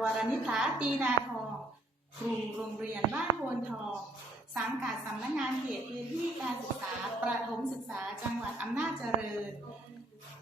วรนิธาตีนาทองครูโรงเรียนบ้านโพนทอง สังกัดสำนักงานเขตพื้นที่การศึกษาประถมศึกษาจังหวัดอำนาจเจริญ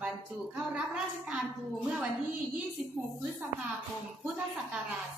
บรรจุเข้ารับราชการครูเมื่อวันที่ 26 พฤษภาคม พุทธศักราช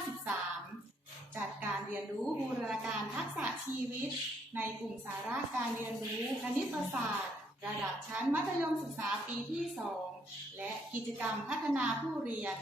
2553 จัดการเรียนรู้บูรณาการทักษะชีวิต ในกลุ่มสาระการเรียนรู้คณิตศาสตร์ ระดับชั้นมัธยมศึกษาปีที่ 2 และกิจกรรมพัฒนาผู้เรียน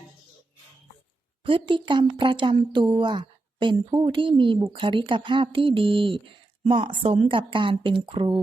พฤติกรรมประจำตัว เป็นผู้ที่มีบุคลิกภาพที่ดี เหมาะสมกับการเป็นครู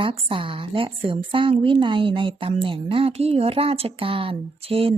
รักษาและเสริมสร้างวินัยในตำแหน่งหน้าที่ราชการ เช่น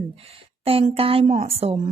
แต่งกายเหมาะสม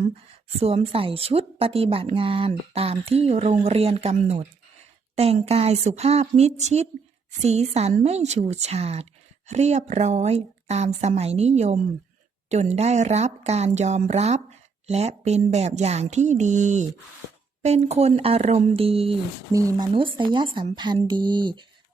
สวมใส่ชุดปฏิบัติงานตามที่โรงเรียนกำหนด แต่งกายสุภาพมิดชิด สีสันไม่ฉูดฉาดเรียบร้อย ตามสมัยนิยม จนได้รับการยอมรับ และเป็นแบบอย่างที่ดี เป็นคนอารมณ์ดี มีมนุษยสัมพันธ์ดี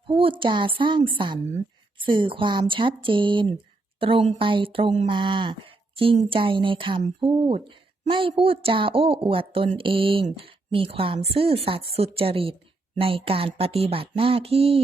พูดจาสร้างสรรค์ สื่อความชัดเจน ตรงไปตรงมา จริงใจในคำพูด ไม่พูดจาโอ้อวดตนเอง มีความซื่อสัตย์สุจริตในการปฏิบัติหน้าที่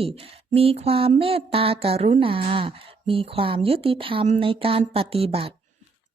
มีความเมตตากรุณา มีความยุติธรรมในการปฏิบัติ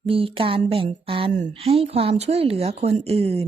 มีการแบ่งปันให้ความช่วยเหลือคนอื่น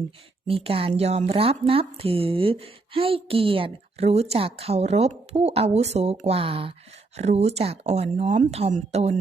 มีการยอมรับนับถือ ให้เกียรติรู้จักเคารพผู้อาวุโสกว่า รู้จักอ่อนน้อมถ่อมตน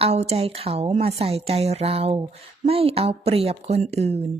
เอาใจเขามาใส่ใจเรา ไม่เอาเปรียบคนอื่น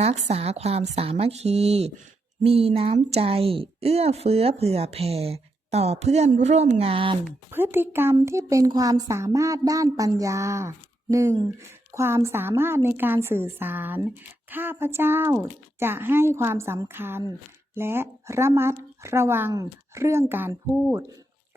รักษาความสามัคคี มีน้ำใจ เอื้อเฟื้อเผื่อแผ่ ต่อเพื่อนร่วมงาน พฤติกรรมที่เป็นความสามารถด้านปัญญา 1. ความสามารถในการสื่อสาร ข้าพเจ้าจะให้ความสำคัญ และระมัดระวังเรื่องการพูด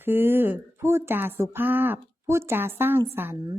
คือพูดจาสุภาพ พูดจาสร้างสรรค์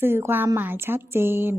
สื่อความหมายชัดเจน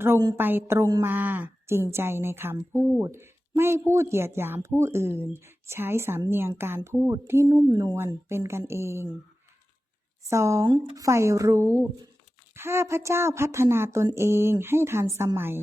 ตรงไปตรงมาจริงใจในคำพูด ไม่พูดเหยียดหยามผู้อื่น ใช้สำเนียงการพูดที่นุ่มนวลเป็นกันเอง 2. ใฝ่รู้ ข้าพระเจ้าพัฒนาตนเองให้ทันสมัย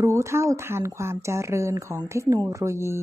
รู้เท่าทันความเจริญของเทคโนโลยี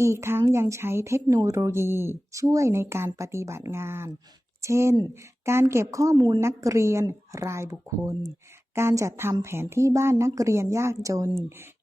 อีกทั้งยังใช้เทคโนโลยีช่วยในการปฏิบัติงาน เช่น การเก็บข้อมูลนักเรียนรายบุคคล การจัดทำแผนที่บ้านนักเรียนยากจน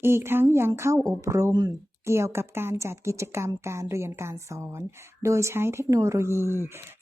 อีกทั้งยังเข้าอบรม เกี่ยวกับการจัดกิจกรรมการเรียนการสอน โดยใช้เทคโนโลยี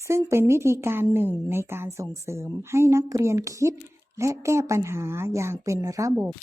ซึ่งเป็นวิธีการหนึ่งในการส่งเสริมให้นักเรียนคิด และแก้ปัญหาอย่างเป็นระบบ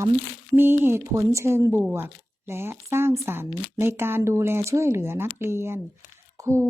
3. มีเหตุผลเชิงบวก และสร้างสรรค์ในการดูแลช่วยเหลือนักเรียน ครู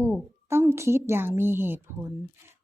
ต้องคิดอย่างมีเหตุผล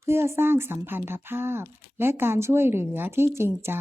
พื่อสร้างสัมพันธภาพ และการช่วยเหลือที่จริงใจ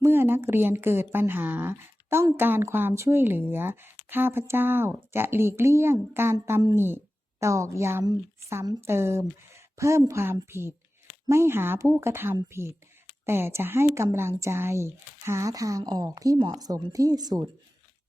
เมื่อนักเรียนเกิดปัญหา ต้องการความช่วยเหลือ ข้าพเจ้าจะหลีกเลี่ยง การตำหนิ ตอกย้ำ ซ้ำเติม เพิ่มความผิด ไม่หาผู้กระทำผิด แต่จะให้กำลังใจ หาทางออกที่เหมาะสมที่สุด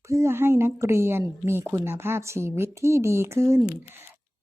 เพื่อให้นักเรียนมีคุณภาพชีวิตที่ดีขึ้น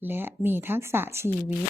และมีทักษะชีวิต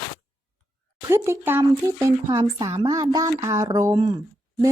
พฤติกรรมที่เป็นความสามารถด้านอารมณ์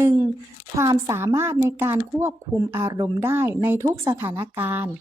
1. ความสามารถในการควบคุมอารมณ์ได้ในทุกสถานการณ์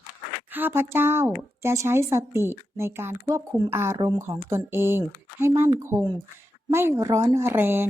ข้าพเจ้าจะใช้สติในการควบคุมอารมณ์ของตนเองให้มั่นคง ไม่ร้อนแรง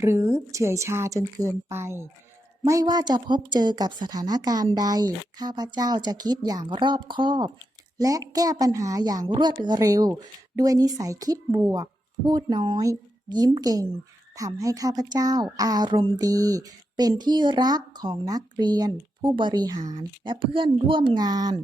หรือเฉื่อยชาจนเกินไป ไม่ว่าจะพบเจอกับสถานการณ์ใด ข้าพเจ้าจะคิดอย่างรอบคอบ และแก้ปัญหาอย่างรวดเร็ว ด้วยนิสัยคิดบวก พูดน้อย ยิ้มเก่งทำให้ข้าพเจ้าอารมณ์ดี เป็นที่รักของนักเรียน ผู้บริหารและเพื่อนร่วมงาน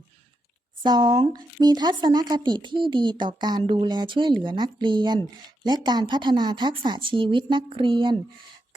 2. มีทัศนคติที่ดีต่อการดูแลช่วยเหลือนักเรียน และการพัฒนาทักษะชีวิตนักเรียน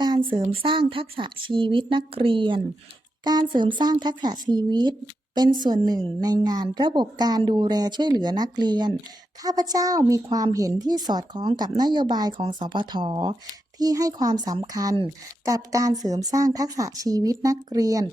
การเสริมสร้างทักษะชีวิตนักเรียน การเสริมสร้างทักษะชีวิต เป็นส่วนหนึ่งในงานระบบการดูแลช่วยเหลือนักเรียน ข้าพเจ้ามีความเห็นที่สอดคล้องกับนโยบายของสปทที่ให้ความสำคัญกับการเสริมสร้างทักษะชีวิตนักเรียน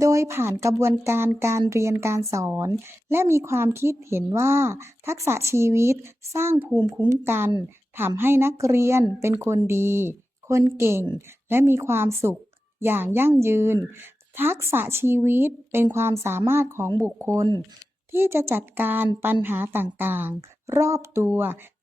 โดยผ่านกระบวนการการเรียนการสอน และมีความคิดเห็นว่า ทักษะชีวิตสร้างภูมิคุ้มกันทำให้นักเรียนเป็นคนดี คนเก่ง และมีความสุขอย่างยั่งยืน ทักษะชีวิตเป็นความสามารถของบุคคล ที่จะจัดการปัญหาต่างๆ รอบตัว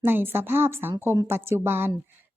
ในสภาพสังคมปัจจุบัน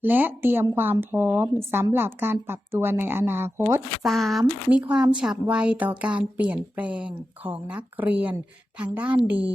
และเตรียมความพร้อมสำหรับการปรับตัวในอนาคต 3. มีความฉับไวต่อการเปลี่ยนแปลงของนักเรียน ทางด้านดี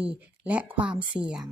และความเสี่ยง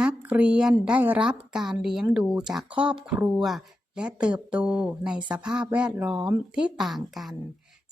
นักเรียนได้รับการเลี้ยงดูจากครอบครัว และเติบโตในสภาพแวดล้อมที่ต่างกัน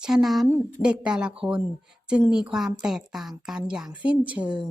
ฉะนั้นเด็กแต่ละคนจึงมีความแตกต่างกันอย่างสิ้นเชิง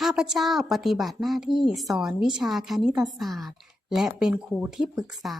ข้าพเจ้าปฏิบัติหน้าที่สอนวิชาคณิตศาสตร์ และเป็นครูที่ปรึกษา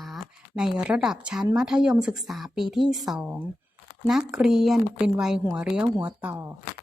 ในระดับชั้นมัธยมศึกษาปีที่สองนักเรียนเป็นวัยหัวเรี้ยวหัวต่อ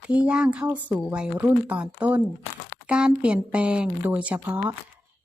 ที่ย่างเข้าสู่วัยรุ่นตอนต้น การเปลี่ยนแปลงโดยเฉพาะ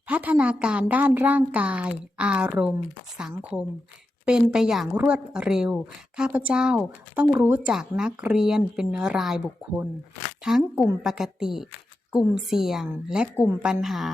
พัฒนาการด้านร่างกาย อารมณ์ สังคม เป็นไปอย่างรวดเร็ว ข้าพเจ้าต้องรู้จักนักเรียนเป็นรายบุคคล ทั้งกลุ่มปกติ กลุ่มเสี่ยง และกลุ่มปัญหา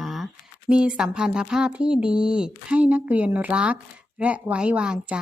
มีสัมพันธภาพที่ดีให้นักเรียนรักและไว้วางใจ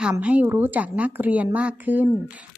ทำให้รู้จักนักเรียนมากขึ้น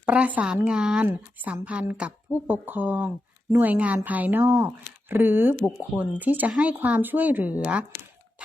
ประสานงาน สัมพันธ์กับผู้ปกครอง หน่วยงานภายนอก หรือบุคคลที่จะให้ความช่วยเหลือ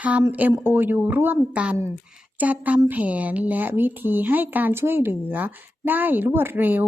ทำ MOU ร่วมกัน จะทำแผนและวิธีให้การช่วยเหลือได้รวดเร็ว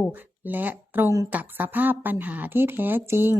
และตรงกับสภาพปัญหาที่แท้จริง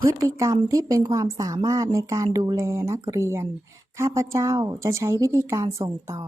พฤติกรรมที่เป็นความสามารถในการดูแลนักเรียน ข้าพเจ้าจะใช้วิธีการส่งต่อ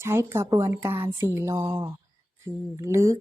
ใช้กระบวนการสี่ลอ คือลึก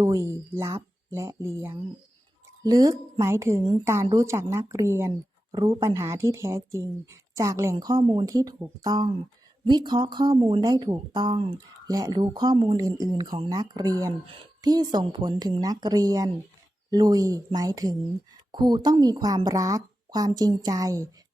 ลุยลับ และเลี้ยง ลึกหมายถึงการรู้จักนักเรียน รู้ปัญหาที่แท้จริง จากแหล่งข้อมูลที่ถูกต้อง วิเคราะห์ข้อมูลได้ถูกต้อง และรู้ข้อมูลอื่น ๆ ของนักเรียน ที่ส่งผลถึงนักเรียน ลุย หมายถึง ครูต้องมีความรัก ความจริงใจ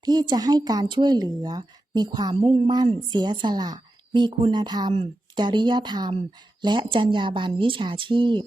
ที่จะให้การช่วยเหลือ มีความมุ่งมั่น เสียสละ มีคุณธรรม จริยธรรม และจรรยาบรรณวิชาชีพ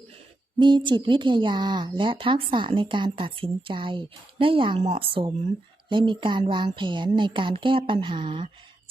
มีจิตวิทยาและทักษะในการตัดสินใจ ได้อย่างเหมาะสม และมีการวางแผนในการแก้ปัญหา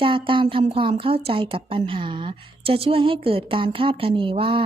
จากการทำความเข้าใจกับปัญหา จะช่วยให้เกิดการคาดคะเนว่า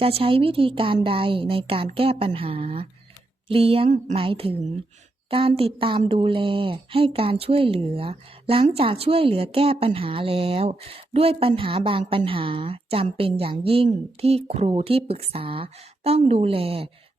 จะใช้วิธีการใดในการแก้ปัญหา เลี้ยง หมายถึง การติดตามดูแล ให้การช่วยเหลือ หลังจากช่วยเหลือแก้ปัญหาแล้ว ด้วยปัญหาบางปัญหาจำเป็นอย่างยิ่งที่ครูที่ปรึกษา ต้องดูแล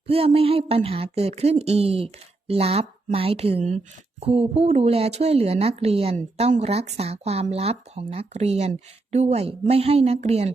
เพื่อไม่ให้ปัญหาเกิดขึ้นอีก ลับ หมายถึง ครูผู้ดูแลช่วยเหลือนักเรียนต้องรักษาความลับของนักเรียน ด้วยไม่ให้นักเรียน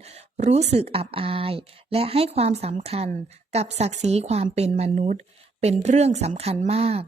รู้สึกอับอาย และให้ความสำคัญกับศักดิ์ศรีความเป็นมนุษย์ เป็นเรื่องสำคัญมาก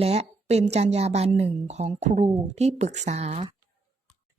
และเป็นจรรยาบรรณหนึ่งของครูที่ปรึกษา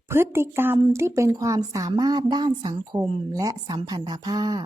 พฤติกรรมที่เป็นความสามารถด้านสังคมและสัมพันธภาพ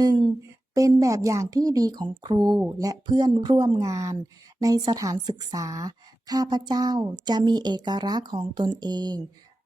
1. เป็นแบบอย่างที่ดีของครูและเพื่อนร่วมงาน ในสถานศึกษา ข้าพเจ้าจะมีเอกลักษณ์ของตนเอง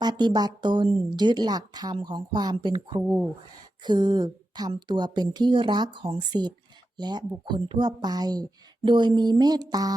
ปฏิบัติตนยึดหลักธรรมของความเป็นครู คือทำตัวเป็นที่รักของศิษย์และบุคคลทั่วไป โดยมีเมตตา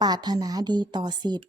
ปรารถนาดีต่อศิษย์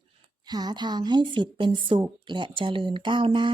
หาทางให้ศิษย์เป็นสุขและเจริญก้าวหน้า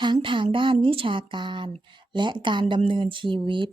ทั้งทางด้านวิชาการ และการดำเนินชีวิต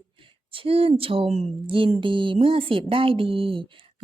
ชื่นชม ยินดีเมื่อศิษย์ได้ดี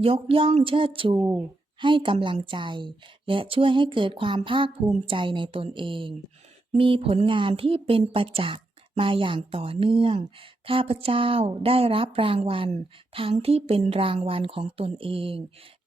ยกย่องเชิดชู ให้กำลังใจ และช่วยให้เกิดความภาคภูมิใจในตนเอง มีผลงานที่เป็นประจักษ์มาอย่างต่อเนื่อง ข้าพเจ้าได้รับรางวัล ทั้งที่เป็นรางวัลของตนเอง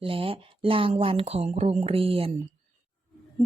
และรางวัลของโรงเรียน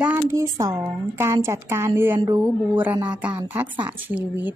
ด้านที่ 2 การจัดการเรียนรู้บูรณาการทักษะชีวิต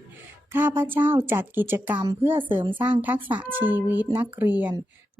ข้าพเจ้าจัดกิจกรรมเพื่อเสริมสร้างทักษะชีวิตนักเรียน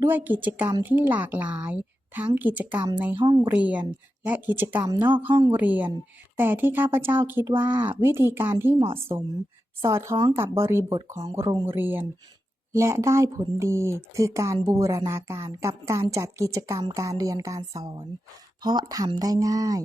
ด้วยกิจกรรมที่หลากหลาย ทั้งกิจกรรมในห้องเรียน และกิจกรรมนอกห้องเรียน แต่ที่ข้าพเจ้าคิดว่าวิธีการที่เหมาะสม สอดคล้องกับบริบทของโรงเรียน และได้ผลดีคือการบูรณาการกับการจัดกิจกรรมการเรียนการสอน เพราะทำได้ง่าย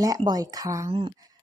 และบ่อยครั้ง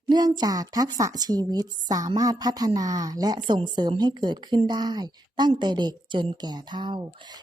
เนื่องจากทักษะชีวิตสามารถพัฒนาและส่งเสริมให้เกิดขึ้นได้ ตั้งแต่เด็กจนแก่เฒ่า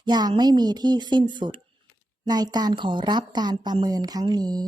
อย่างไม่มีที่สิ้นสุด ในการขอรับการประเมินครั้งนี้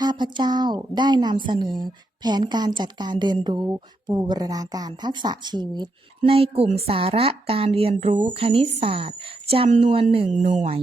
ข้าพเจ้าได้นำเสนอแผนการจัดการเรียนรู้บูรณาการทักษะชีวิต ในกลุ่มสาระการเรียนรู้คณิตศาสตร์จำนวนหนึ่งหน่วย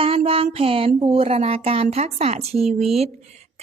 การวางแผนบูรณาการทักษะชีวิต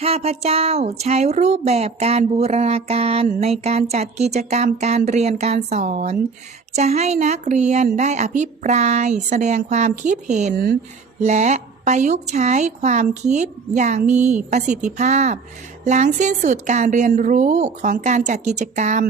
ข้าพเจ้าใช้รูปแบบการบูรณาการในการจัดกิจกรรมการเรียนการสอน จะให้นักเรียนได้อภิปราย แสดงความคิดเห็น และประยุกต์ใช้ความคิดอย่างมีประสิทธิภาพ หลังสิ้นสุดการเรียนรู้ของการจัดกิจกรรม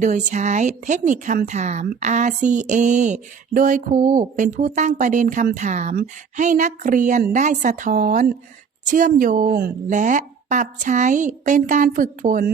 โดยใช้เทคนิคคำถาม RCA โดยครูเป็นผู้ตั้งประเด็นคำถาม ให้นักเรียนได้สะท้อน เชื่อมโยง และปรับใช้เป็นการฝึกฝน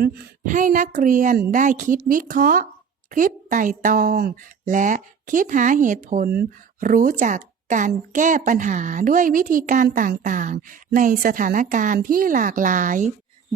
ให้นักเรียนได้คิดวิเคราะห์คิดไต่ตอง และคิดหาเหตุผล รู้จัก การแก้ปัญหาด้วยวิธีการต่างๆ ในสถานการณ์ที่หลากหลาย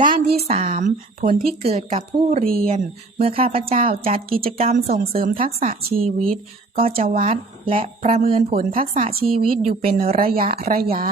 ด้านที่ 3 ผลที่เกิดกับผู้เรียน เมื่อข้าพเจ้าจัดกิจกรรมส่งเสริมทักษะชีวิต ก็จะวัดและประเมินผลทักษะชีวิตอยู่เป็นระยะระยะ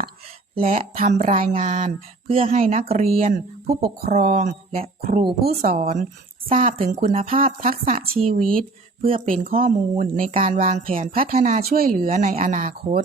และทำรายงาน เพื่อให้นักเรียน ผู้ปกครองและครูผู้สอน ทราบถึงคุณภาพทักษะชีวิต พื่อเป็นข้อมูลในการวางแผนพัฒนาช่วยเหลือในอนาคต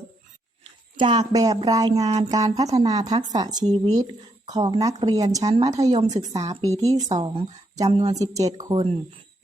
จากแบบรายงานการพัฒนาทักษะชีวิตของนักเรียนชั้นมัธยมศึกษาปีที่ 2จำนวน 17 คน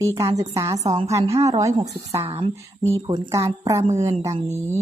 ปีการศึกษา 2563 มีผลการประเมินดังนี้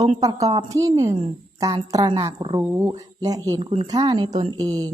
องค์ประกอบที่ 1 การตระหนักรู้ และเห็นคุณค่าในตนเอง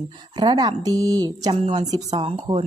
ระดับดีจำนวน 12 คน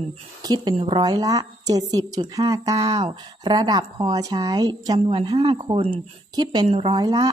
คิดเป็นร้อยละ 70.59 ระดับพอใช้จำนวน 5 คน คิดเป็นร้อยละ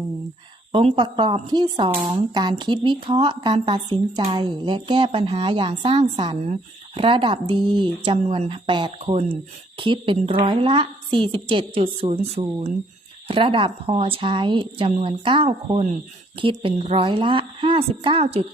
29.41 องค์ประกอบที่ 2 การคิดวิเคราะห์ การตัดสินใจ และแก้ปัญหาอย่างสร้างสรรค์ ระดับดีจำนวน 8 คน คิดเป็นร้อยละ 47.00 ระดับพอใช้จำนวน 9 คน คิดเป็นร้อยละ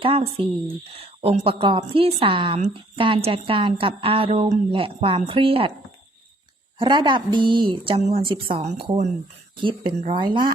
59.94 องค์ประกอบที่ 3 การจัดการกับอารมณ์และความเครียด ระดับดีจำนวน 12 คน คิดเป็นร้อยละ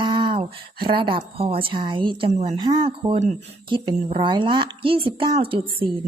70.59 ระดับพอใช้จำนวน 5 คน คิดเป็นร้อยละ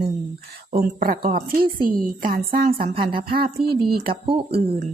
29.41 องค์ประกอบที่ 4 การสร้างสัมพันธภาพที่ดีกับผู้อื่น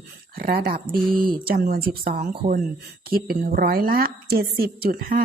ระดับดีจำนวน 12 คน คิดเป็นร้อยละ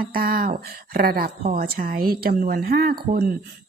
70.59 ระดับพอใช้จำนวน 5 คน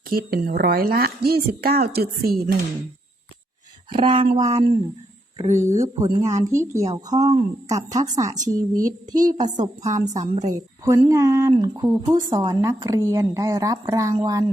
คิดเป็นร้อยละ 29.41 รางวัล หรือผลงานที่เกี่ยวข้องกับทักษะชีวิตที่ประสบความสำเร็จ ผลงานครูผู้สอนนักเรียนได้รับรางวัล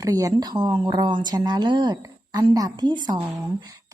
เหรียญทองรองชนะเลิศ อันดับที่สอง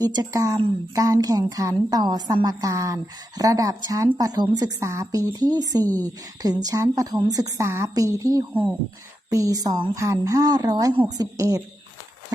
กิจกรรม การแข่งขันต่อสมการ ระดับชั้นประถมศึกษาปีที่ 4 ถึงชั้นประถมศึกษาปีที่ 6 ปี 2561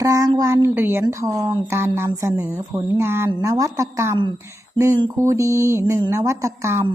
รางวัลเหรียญทองการนำเสนอผลงานนวัตกรรม 1ครูดี 1 นวัตกรรม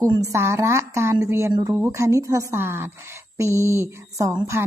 กลุ่มสาระการเรียนรู้คณิตศาสตร์ ปี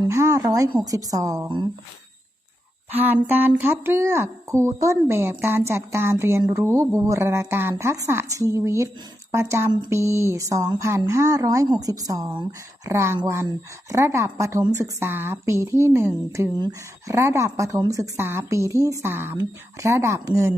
2562 ผ่านการคัดเลือกครูต้นแบบการจัดการเรียนรู้บูรณาการทักษะชีวิต ประจำปี 2562 รางวัล ระดับประถมศึกษาปีที่ 1 ถึง ระดับประถมศึกษาปีที่ 3 ระดับเงิน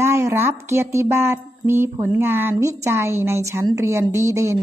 ได้รับเกียรติบัตรมีผลงานวิจัยในชั้นเรียนดีเด่น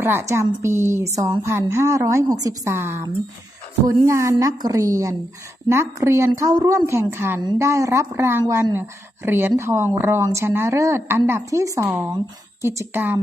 ประจำปี 2563 ผลงานนักเรียน นักเรียนเข้าร่วมแข่งขันได้รับรางวัลเหรียญทองรองชนะเลิศอันดับที่2กิจกรรม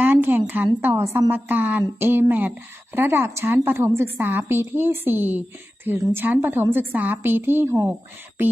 การแข่งขันต่อสมการ AMAT ระดับชั้นประถมศึกษาปีที่ 4 ถึงชั้นประถมศึกษาปีที่ 6 ปี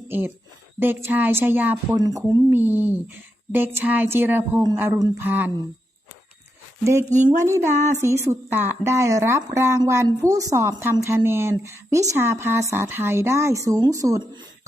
2561 เด็กชายชยาพลคุ้มมี เด็กชายจิรพงษ์อรุณพันธ์ เด็กหญิงวนิดาศรีสุตตะได้รับรางวัลผู้สอบทำคะแนน วิชาภาษาไทยได้สูงสุด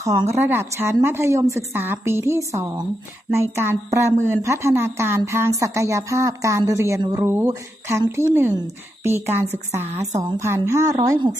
ของระดับชั้นมัธยมศึกษาปีที่2ในการประเมินพัฒนาการทางศักยภาพการเรียนรู้ครั้งที่1ปีการศึกษา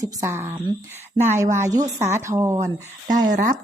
2563 นายวายุสาธรได้รับ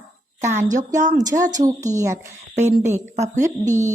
การยกย่องเชิดชูเกียรติ เป็นเด็กประพฤติดี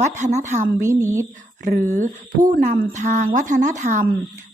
วัฒนธรรมวินิต หรือผู้นำทางวัฒนธรรม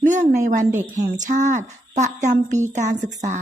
เนื่องในวันเด็กแห่งชาติ ประจำปีการศึกษา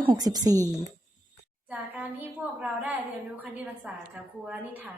2564 จากการที่พวกเราได้เรียนรู้คณิตศาสตร์กับครูอนิถา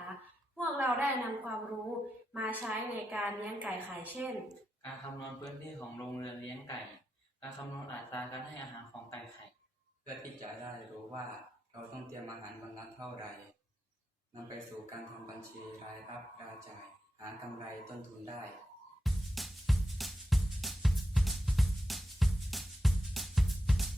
พวกเราได้นำความรู้มาใช้ในการเลี้ยงไก่ไข่เช่น การคำนวณพื้นที่ของโรงเรือนเลี้ยงไก่ การคำนวณอัตราการให้อาหารของไก่ไข่ เพื่อที่จะได้รู้ว่าเราต้องเตรียมอาหารวันละเท่าไหร่นำไปสู่การทำบัญชีรายรับรายจ่าย หากำไรต้นทุนได้